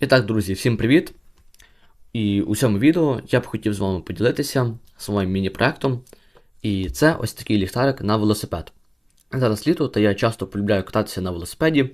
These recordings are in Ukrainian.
І друзі, всім привіт! І у цьому відео я б хотів з вами поділитися своїм міні-проектом. І це ось такий ліхтарик на велосипед. Зараз літо, та я часто полюбляю кататися на велосипеді.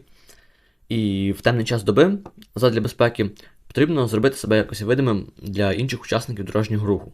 І в темний час доби, задля безпеки, потрібно зробити себе якось видимим для інших учасників дорожнього руху.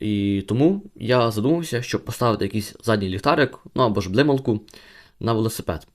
І тому я задумався, щоб поставити якийсь задній ліхтарик, ну або ж блималку на велосипед.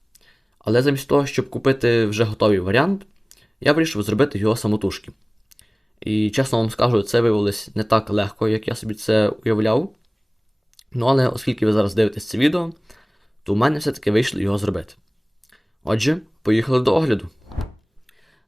Але замість того, щоб купити вже готовий варіант, я вирішив зробити його самотужки. І чесно вам скажу, це виявилось не так легко, як я собі це уявляв. Ну але оскільки ви зараз дивитесь це відео, то у мене все-таки вийшло його зробити. Отже, поїхали до огляду.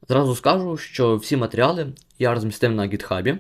Зразу скажу, що всі матеріали я розмістив на гітхабі,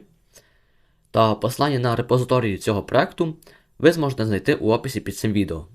та послання на репозиторії цього проекту ви зможете знайти у описі під цим відео.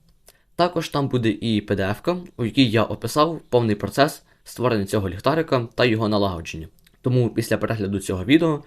Також там буде і PDF, у якій я описав повний процес створення цього ліхтарика та його налагодження. Тому після перегляду цього відео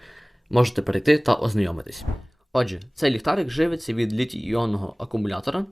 можете перейти та ознайомитись. Отже, цей ліхтарик живиться від літій-іонного акумулятора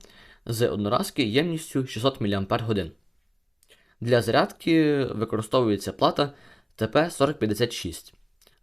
з одноразки ємністю 600 мАч. Для зарядки використовується плата TP4056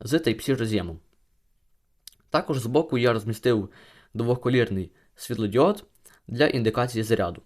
з Type-C роз'ємом. Також збоку я розмістив двоколірний світлодіод для індикації заряду.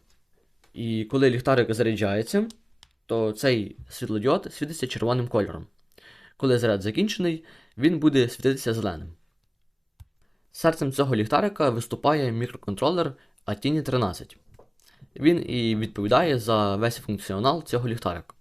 І коли ліхтарик заряджається, то цей світлодіод світиться червоним кольором. Коли заряд закінчений, він буде світитися зеленим. Серцем цього ліхтарика виступає мікроконтролер Atini 13. Він і відповідає за весь функціонал цього ліхтарика.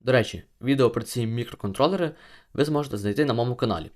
До речі, відео про ці мікроконтролери ви зможете знайти на моєму каналі.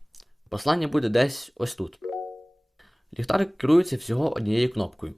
Послання буде десь ось тут. Ліхтарик керується всього однією кнопкою.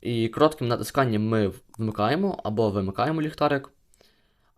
І коротким натисканням ми вмикаємо або вимикаємо ліхтарик,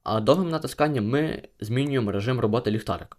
а довгим натисканням ми змінюємо режим роботи ліхтарика.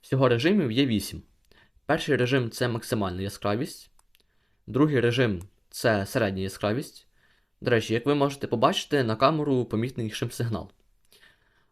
Всього режимів є 8. Перший режим це максимальна яскравість. Другий режим це середня яскравість. До речі, як ви можете побачити, на камеру помітний шим-сигнал.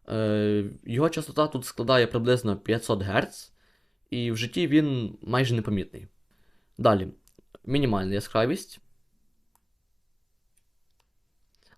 Е, Його частота тут складає приблизно 500 Гц, і в житті він майже непомітний. Далі мінімальна яскравість.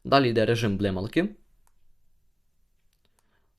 Далі йде режим блималки.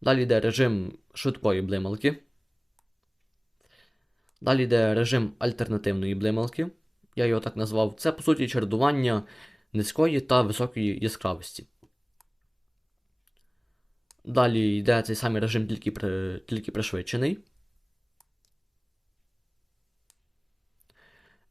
Далі йде режим швидкої блималки. Далі йде режим альтернативної блималки. Я його так назвав. Це, по суті, чередування низької та високої яскравості. Далі йде цей самий режим тільки, при, тільки пришвидшений.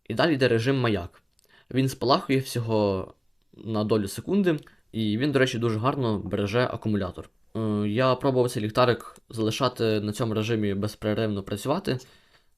І далі йде режим маяк. Він спалахує всього на долю секунди, і він, до речі, дуже гарно береже акумулятор. Е, я пробував цей ліхтарик залишати на цьому режимі безперервно працювати,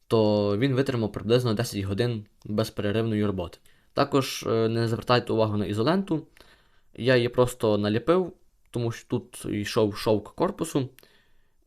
то він витримав приблизно 10 годин безперервної роботи. Також е, не звертайте увагу на ізоленту. Я її просто наліпив, тому що тут йшов шовк корпусу,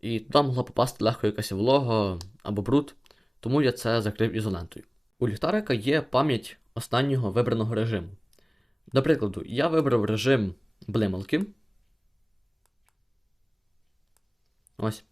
і туди могла попасти легко якась волога або бруд, тому я це закрив ізолентою. У ліхтарика є пам'ять останнього вибраного режиму. До прикладу, я вибрав режим блималки. Ось.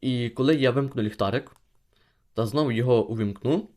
І коли я вимкну ліхтарик та знову його увімкну,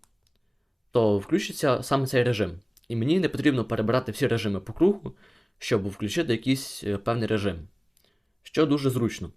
то включиться саме цей режим. І мені не потрібно перебирати всі режими по кругу, щоб включити якийсь е, певний режим, що дуже зручно.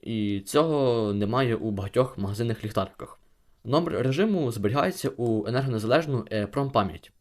І цього немає у багатьох магазинних ліхтариках. Номер режиму зберігається у енергонезалежну EEPROM пам'ять.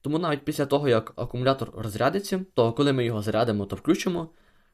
Тому навіть після того, як акумулятор розрядиться, то коли ми його зарядимо та включимо,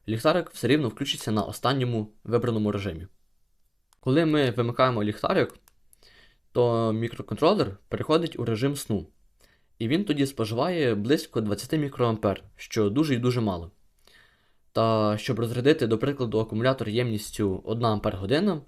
ліхтарик все рівно включиться на останньому вибраному режимі. Коли ми вимикаємо ліхтарик, то мікроконтролер переходить у режим сну. І він тоді споживає близько 20 мікроампер, що дуже і дуже мало. Та щоб розрядити, до прикладу, акумулятор ємністю 1 Ампер година,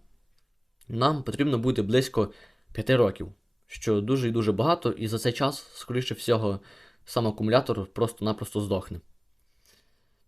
нам потрібно буде близько 5 років, що дуже і дуже багато, і за цей час, скоріше всього, сам акумулятор просто-напросто здохне.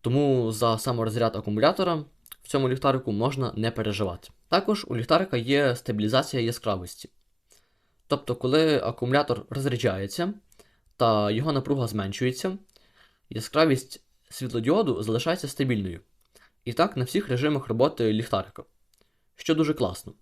Тому за саморозряд акумулятора в цьому ліхтарику можна не переживати. Також у ліхтарика є стабілізація яскравості. Тобто, коли акумулятор розряджається та його напруга зменшується, яскравість світлодіоду залишається стабільною. І так на всіх режимах роботи ліхтарика, що дуже класно.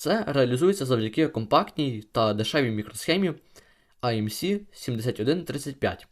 Це реалізується завдяки компактній та дешевій мікросхемі AMC 7135.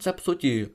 Це, по суті,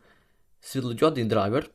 світлодіодний драйвер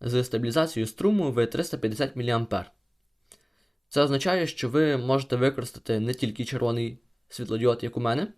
з стабілізацією струму в 350 мА. Це означає, що ви можете використати не тільки червоний світлодіод, як у мене,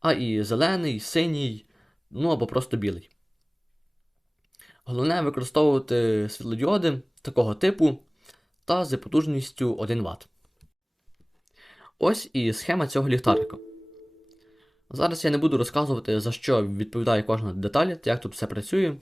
а і зелений, синій, ну або просто білий. Головне використовувати світлодіоди такого типу та з потужністю 1 Вт. Ось і схема цього ліхтарика. Зараз я не буду розказувати, за що відповідає кожна деталь та як тут все працює,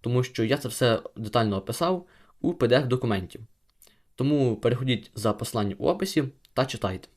тому що я це все детально описав у pdf документі. Тому переходіть за посиланням у описі та читайте.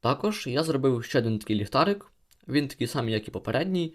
Також я зробив ще один такий ліхтарик. Він такий самий, як і попередній,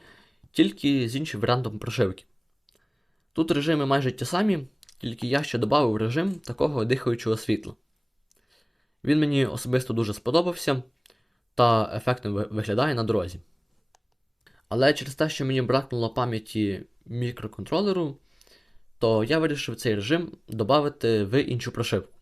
тільки з іншим варіантом прошивки. Тут режими майже ті самі, тільки я ще додав режим такого дихаючого світла. Він мені особисто дуже сподобався та ефектно виглядає на дорозі. Але через те, що мені бракнуло пам'яті мікроконтролеру, то я вирішив цей режим додати в іншу прошивку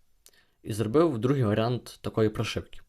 і зробив другий варіант такої прошивки.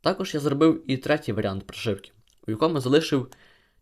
Також я зробив і третій варіант прошивки, у якому залишив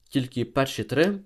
тільки перші три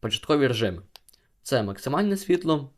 початкові режими: це максимальне світло,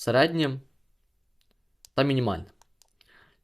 середнє та мінімальне.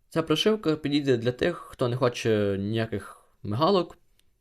Ця прошивка підійде для тих, хто не хоче ніяких мигалок,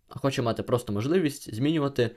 а хоче мати просто можливість змінювати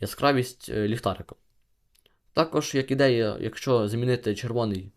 яскравість е, ліхтарика. Також, як ідея, якщо замінити червоний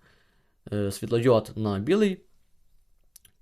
е, світлодіод на білий,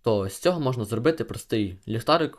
то з цього можна зробити простий ліхтарик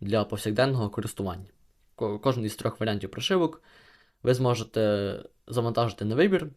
для повсякденного користування. Кожен із трьох варіантів прошивок ви зможете завантажити на вибір.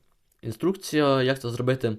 Інструкція, як це зробити,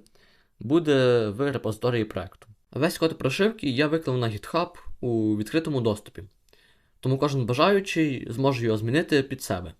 буде в репозиторії проекту. Весь код прошивки я виклав на GitHub у відкритому доступі, тому кожен бажаючий зможе його змінити під себе.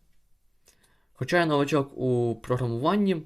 Хоча я новачок у програмуванні,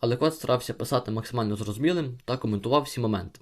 але код старався писати максимально зрозумілим та коментував всі моменти.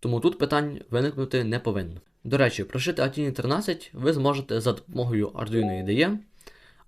Тому тут питань виникнути не повинно. До речі, прошити Atini 13 ви зможете за допомогою Arduino IDE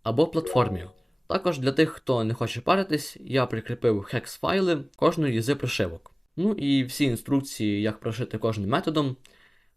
або платформі. Також для тих, хто не хоче паритись, я прикріпив hex файли кожної з прошивок. Ну і всі інструкції, як прошити кожним методом,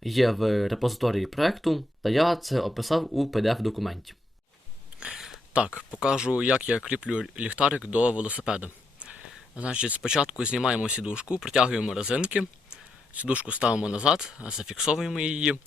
є в репозиторії проекту, та я це описав у pdf документі. Так, покажу, як я кріплю ліхтарик до велосипеда. Значить, спочатку знімаємо сідушку, притягуємо резинки, сідушку ставимо назад, зафіксовуємо її,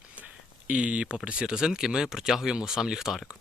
і попри ці резинки ми протягуємо сам ліхтарик.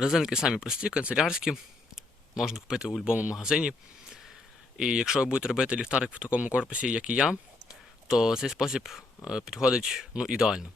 Резинки самі прості, канцелярські, можна купити у будь-якому магазині. І якщо ви будете робити ліхтарик в такому корпусі, як і я, то цей спосіб е, підходить ну, ідеально.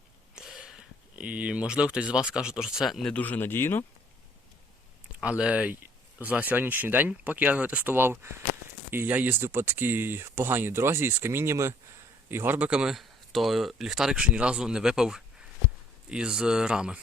І можливо хтось з вас скаже, що це не дуже надійно. Але за сьогоднішній день, поки я його тестував, і я їздив по такій поганій дорозі з каміннями і горбиками, то ліхтарик ще ні разу не випав із рами.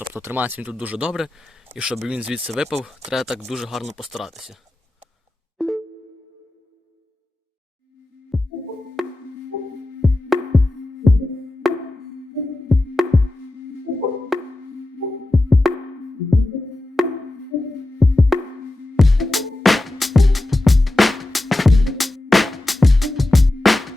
Тобто тримається він тут дуже добре, і щоб він звідси випав, треба так дуже гарно постаратися.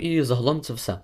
І загалом це все.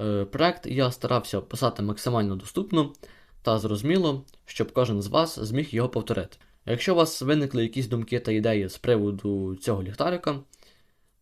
Е, проект я старався писати максимально доступно та зрозуміло, щоб кожен з вас зміг його повторити. Якщо у вас виникли якісь думки та ідеї з приводу цього ліхтарика,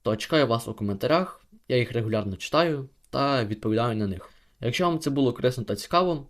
то чекаю вас у коментарях, я їх регулярно читаю та відповідаю на них. Якщо вам це було корисно та цікаво,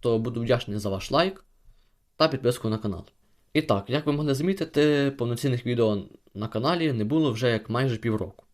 то буду вдячний за ваш лайк та підписку на канал. І так, як ви могли замітити, повноцінних відео на каналі не було вже як майже півроку.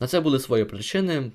На це були свої причини,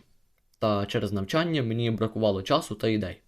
та через навчання мені бракувало часу та ідей.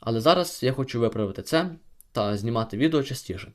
Але зараз я хочу виправити це та знімати відео частіше.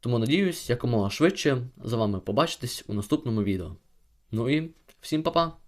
Тому надіюсь, якомога швидше за вами побачитись у наступному відео. Ну і всім па-па!